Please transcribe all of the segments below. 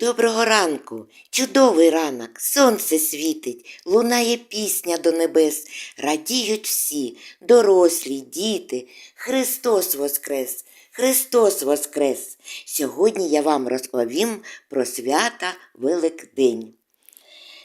Доброго ранку, чудовий ранок, сонце світить, лунає пісня до небес, радіють всі, дорослі, діти. Христос Воскрес! Христос Воскрес! Сьогодні я вам розповім про свята Великдень.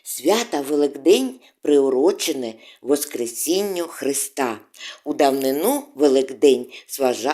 Свята Великдень приурочене Воскресінню Христа. У давнину Великдень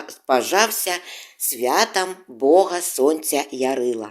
спажався святам Бога Сонця Ярила.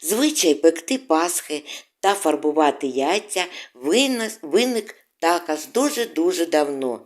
Звичай пекти Пасхи та фарбувати яйця виник також дуже-дуже давно.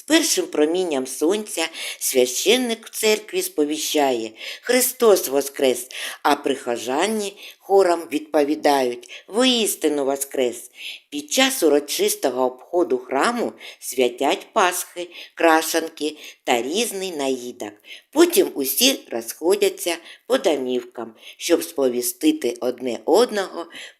З першим промінням сонця священник в церкві сповіщає Христос Воскрес, а прихожані хором відповідають Воістину Воскрес. Під час урочистого обходу храму святять Пасхи, крашанки та різний наїдок. Потім усі розходяться по домівкам, щоб сповістити одне одного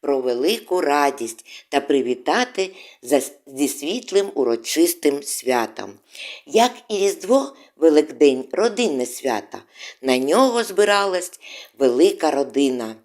про велику радість та привітати зі світлим урочистим святом. Як і Різдво, Великдень родинне свято. На нього збиралась велика родина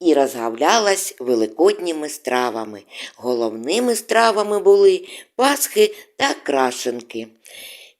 і розгавлялась великодніми стравами. Головними стравами були пасхи та крашенки.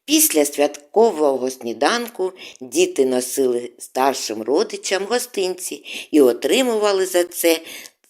Після святкового сніданку діти носили старшим родичам гостинці і отримували за це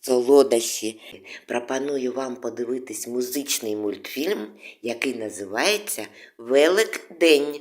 солодощі. Пропоную вам подивитись музичний мультфільм, який називається Великдень.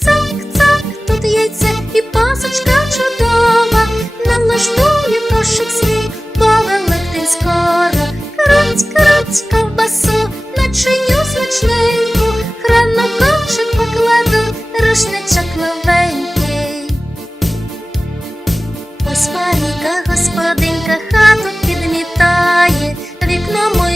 Цак-цак, тут яйце і пасочка чудова, налаштує кошик свій, бо Великдень скоро. Крать, крать, ковбасу, начиню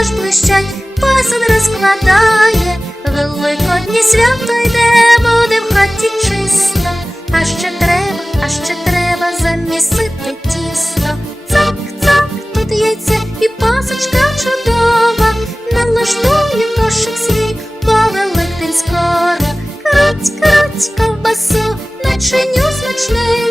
аж блищать, посуд розкладає. Великодні свято йде, буде в хаті чисто, а ще треба, а ще треба замісити тісто. Цак, цак, тут яйце і пасочка чудова, налаштує кошик свій, бо Великдень скоро. Крать, крать, ковбасу, начиню смачненьку,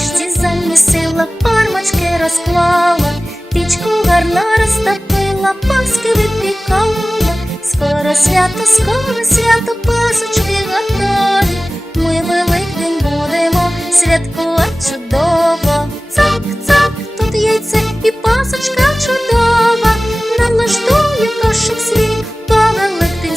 Тісто замісила, формочки розклала, пічку гарно розтопила, паски випікала. Скоро свято, скоро свято, пасочки готові. Ми великдень будемо святкувати чудово. Цак, цак, тут яйце і пасочка чудова. Налаштує кошик свій, бо великдень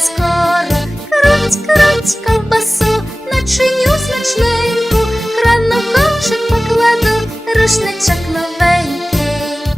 скоро. Крать, крать, ковбасу, начиню смачненьку, рушничок новенький.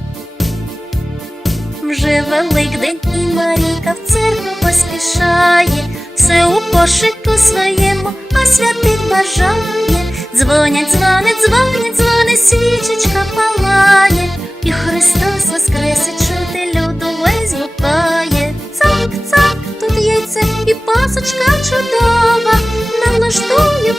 Вже Великдень і Марійка в церкву поспішає, все у кошику своєму, а святих бажає. Дзвонять, дзвонить, дзвонить, дзвонить, свічечка палає, і Христос воскресе чути люду весь гукає. Цак, цак, тут яйце і пасочка чудова,